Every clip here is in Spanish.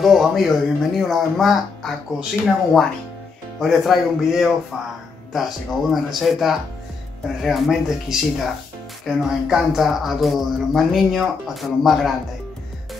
a todos amigos y bienvenidos una vez más a Cocina con Wani. Hoy les traigo un video fantástico, una receta realmente exquisita que nos encanta a todos, de los más niños hasta los más grandes.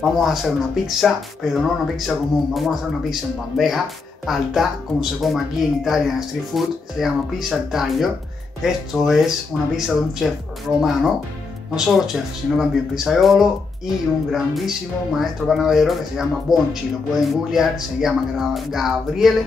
Vamos a hacer una pizza, pero no una pizza común, vamos a hacer una pizza en bandeja alta, como se come aquí en Italia en street food, se llama pizza al taglio. Esto es una pizza de un chef romano no solo chef, sino también pizzaiolo y un grandísimo maestro panadero que se llama Bonchi. Lo pueden googlear, se llama Gabriele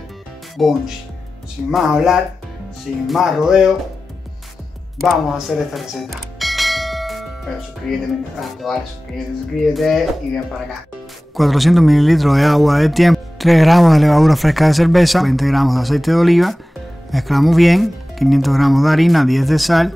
Bonchi. Sin más hablar, sin más rodeo, vamos a hacer esta receta. Pero suscríbete mientras tanto, suscríbete, suscríbete y ven para acá. 400 mililitros de agua de tiempo, 3 gramos de levadura fresca de cerveza, 20 gramos de aceite de oliva, mezclamos bien, 500 gramos de harina, 10 de sal,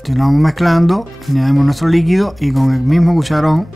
Continuamos mezclando, añadimos nuestro líquido y con el mismo cucharón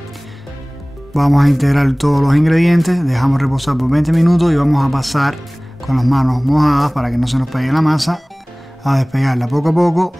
vamos a integrar todos los ingredientes, dejamos reposar por 20 minutos y vamos a pasar con las manos mojadas para que no se nos pegue la masa, a despegarla poco a poco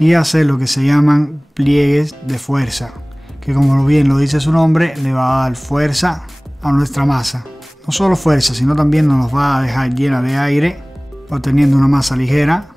y hacer lo que se llaman pliegues de fuerza, que como bien lo dice su nombre, le va a dar fuerza a nuestra masa. No solo fuerza, sino también nos va a dejar llena de aire, obteniendo una masa ligera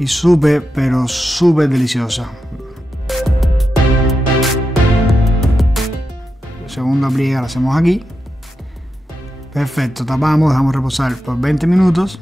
y súper, pero súper deliciosa. Segunda pliega la hacemos aquí. Perfecto, tapamos, dejamos reposar por 20 minutos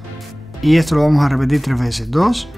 y esto lo vamos a repetir tres veces, dos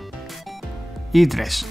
y tres.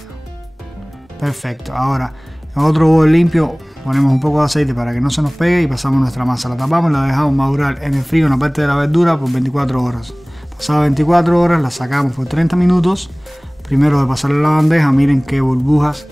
Perfecto, ahora en otro bol limpio ponemos un poco de aceite para que no se nos pegue y pasamos nuestra masa. La tapamos la dejamos madurar en el frío en la parte de la verdura por 24 horas. Pasadas 24 horas la sacamos por 30 minutos Primero de pasarle la bandeja, miren qué burbujas.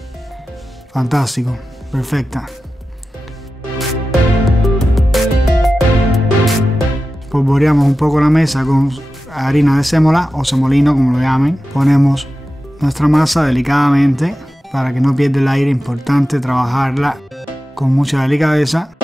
Fantástico, perfecta. Polvoreamos un poco la mesa con harina de sémola o semolino como lo llamen. Ponemos nuestra masa delicadamente para que no pierda el aire. Importante trabajarla con mucha delicadeza.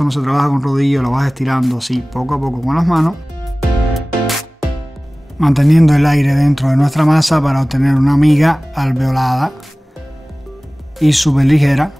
No se trabaja con rodillo, lo vas estirando así poco a poco con las manos manteniendo el aire dentro de nuestra masa para obtener una miga alveolada y súper ligera.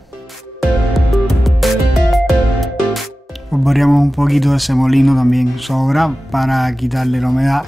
Polvoreamos un poquito de semolino también sobra para quitarle la humedad.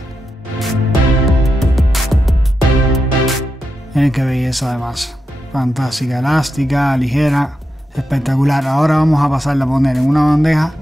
Miren qué belleza de masa. Fantástica, elástica, ligera, espectacular. Ahora vamos a pasarla a poner en una bandeja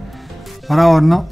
para horno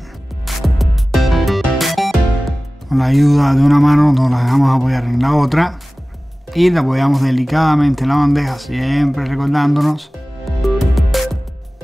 con la ayuda de una mano nos la dejamos apoyar en la otra y la apoyamos delicadamente en la bandeja, siempre recordándonos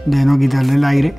de no quitarle el aire.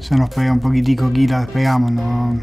Se nos pega un poquitico aquí, la despegamos, no,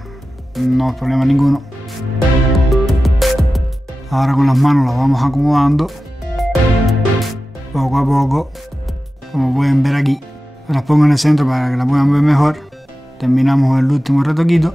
no es problema ninguno. Ahora con las manos las vamos acomodando poco a poco, como pueden ver aquí. Las pongo en el centro para que la puedan ver mejor terminamos el último retoquito,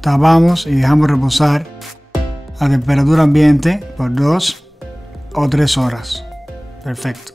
tapamos y dejamos reposar a temperatura ambiente por 2 o 3 horas. Perfecto.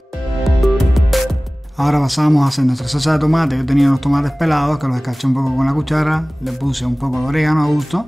Ahora pasamos a hacer nuestra salsa de tomate. Yo tenía unos tomates pelados que los escaché un poco con la cuchara. Le puse un poco de orégano a gusto.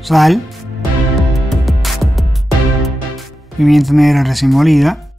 Sal. Pimienta negra recién molida.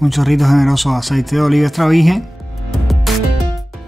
Un chorrito generoso de aceite de oliva extra virgen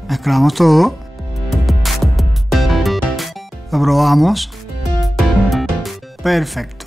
Mezclamos todo. Lo probamos. Perfecto.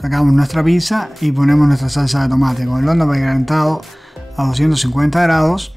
Sacamos nuestra pizza y ponemos nuestra salsa de tomate con el horno precalentado a 250 grados.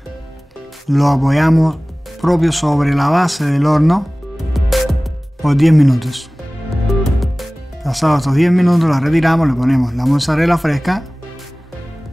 Lo apoyamos propio sobre la base del horno por 10 minutos. Pasados estos 10 minutos la retiramos, le ponemos la mozzarella fresca,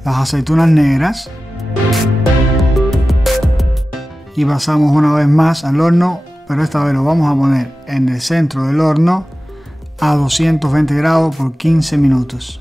las aceitunas negras, y pasamos una vez más al horno, pero esta vez lo vamos a poner en el centro del horno a 220 grados por 15 minutos.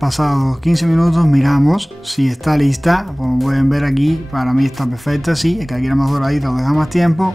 Pasados 15 minutos miramos si está lista, como pueden ver aquí, para mí está perfecta, sí, es que aquí era más doradita, lo deja más tiempo.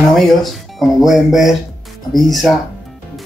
Bueno amigos, como pueden ver, la pizza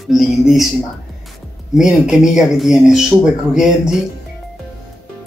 lindísima. Miren qué miga que tiene, súper crujiente,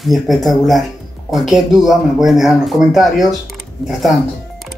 y espectacular. Cualquier duda me lo pueden dejar en los comentarios. Mientras tanto,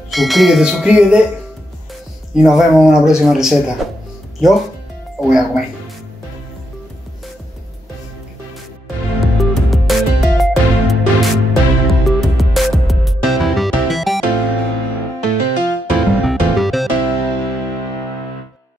suscríbete, suscríbete y nos vemos en una próxima receta. Yo voy a comer.